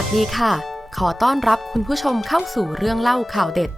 ัสดีค่ะ ขอต้อนรับคุณผู้ชมเข้าสู่เรื่องเล่าข่าวเด็ด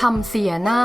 ทำเสียหน้า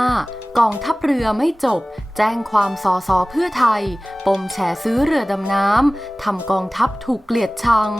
กองทัพเรือไม่จบ แจ้งความสอสอเพื่อไทย ปมแฉซื้อเรือดำน้ำทำกองทัพถูกเกลียดชัง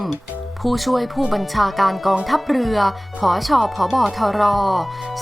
ผู้ช่วยผู้บัญชาการกองทัพเรือผอชอพอบอทร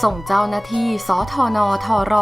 ส่งเจ้าหน้าที่สทนทร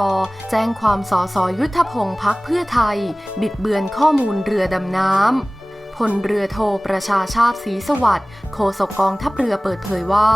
แจ้งความสอสอยุทธพงศ์พักเพื่อไทย บิดเบือนข้อมูลเรือดำน้ำ พลเรือโทประชาชาติศรีสวัสดิ์โฆษกกองทัพเรือเปิดเผยว่า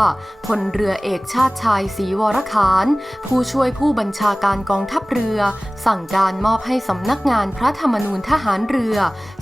พลเรือเอกชาติชายศรีวรคานผู้ช่วยผู้บัญชาการกองทัพเรือ สั่งการมอบให้สำนักงานพระธรรมนูญทหารเรือ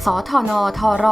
สทนทร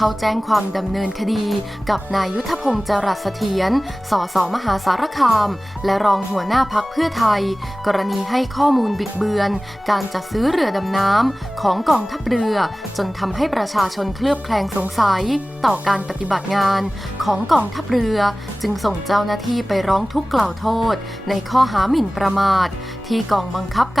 เข้าแจ้งความดำเนินคดี กับนายยุทธพงศ์จรัสเสถียร สสมหาสารคาม และรองหัวหน้าพักเพื่อไทย กรณีให้ข้อมูลบิดเบือน การจัดซื้อเรือดำน้ำของกองทัพเรือ จนทำให้ประชาชนเคลือบแคลงสงสัย ต่อการปฏิบัติงานของกองทัพเรือ จึงส่งเจ้าหน้าที่ไปร้องทุกข์กล่าวโทษ ในข้อหาหมิ่นประมาท ที่กองบังคับก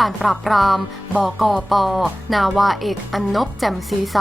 ารปราบปราม บกป นาวาเอก อันนบแจ่มศรีใส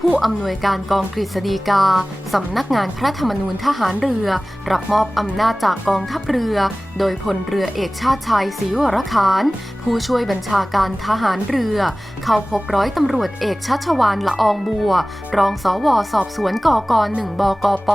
ผู้อำนวยการกองกฤษฎีกา สำนักงานพระธรรมนูญทหารเรือ รับมอบอำนาจจากกองทัพเรือ โดยพลเรือเอกชาติชายศรีวรขาน ผู้ช่วยบัญชาการทหารเรือ เข้าพบร้อยตำรวจเอกชัชวานละอองบัว รองสวสอบสวนกกหนึ่งบกป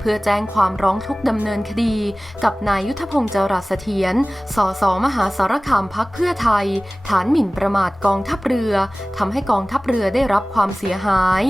เพื่อแจ้งความร้องทุกข์ดำเนินคดี กับนายยุทธพงศ์จรัสเสถียร สสมหาสารคามพักเพื่อไทย ฐานหมิ่นประมาทกองทัพเรือทำให้กองทัพเรือได้รับความเสียหาย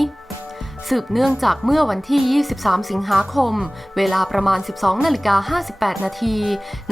สืบเนื่องจากเมื่อวันที่ 23 สิงหาคม เวลาประมาณ 12นาฬิกา58 นาที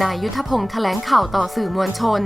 นายยุทธพงศ์แถลงข่าวต่อสื่อมวลชน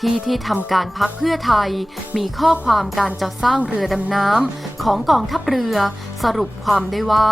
ที่ที่ทำการพักเพื่อไทย มีข้อความการจัดสร้างเรือดำน้ำของกองทัพเรือ สรุปความได้ว่า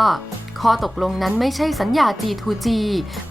ข้อตกลงนั้นไม่ใช่สัญญา G2G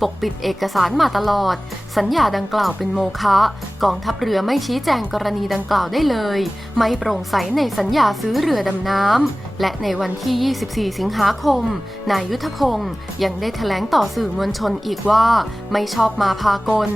ปกปิดเอกสารมาตลอด สัญญาดังกล่าวเป็นโมฆะกองทัพเรือไม่ชี้แจงกรณีดังกล่าวได้เลย ไม่โปร่งใสในสัญญาซื้อเรือดำน้ำและในวันที่ 24 สิงหาคม นายยุทธพงศ์ยังได้แถลงต่อสื่อมวลชนอีกว่า ไม่ชอบมาพากล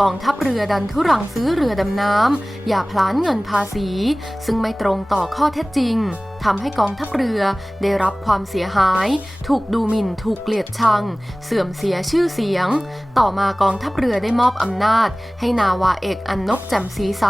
กองทัพเรือดันทุรังซื้อเรือดำน้ำอย่าพลานเงินภาษี ซึ่งไม่ตรงต่อข้อเท็จจริง ทำให้กองทัพเรือได้รับความเสียหาย ถูกดูหมิ่น ถูกเกลียดชัง เสื่อมเสียชื่อเสียง ต่อมากองทัพเรือได้มอบอำนาจ ให้นาวาเอกอันนบแจ่มสีใส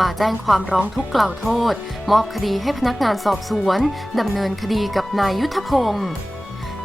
มาแจ้งความร้องทุกข์กล่าวโทษ มอบคดีให้พนักงานสอบสวนดำเนินคดีกับนายยุทธพงศ์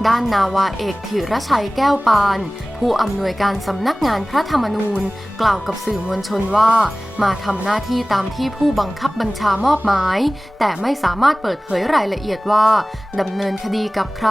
ด้านนาวาเอกธีรชัยแก้วปาน ผู้อำนวยการสำนักงานพระธรรมนูญ กล่าวกับสื่อมวลชนว่า มาทำหน้าที่ตามที่ผู้บังคับบัญชามอบหมาย แต่ไม่สามารถเปิดเผยรายละเอียดว่าดำเนินคดีกับใคร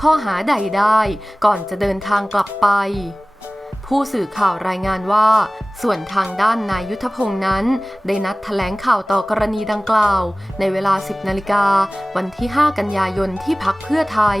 ข้อหาใดได้ ก่อนจะเดินทางกลับไปผู้สื่อข่าวรายงานว่า ส่วนทางด้านนายยุทธพงศ์นั้น ได้นัดแถลงข่าวต่อกรณีดังกล่าว ในเวลา 10 นาฬิกา วันที่ 5 กันยายนที่พักเพื่อไทย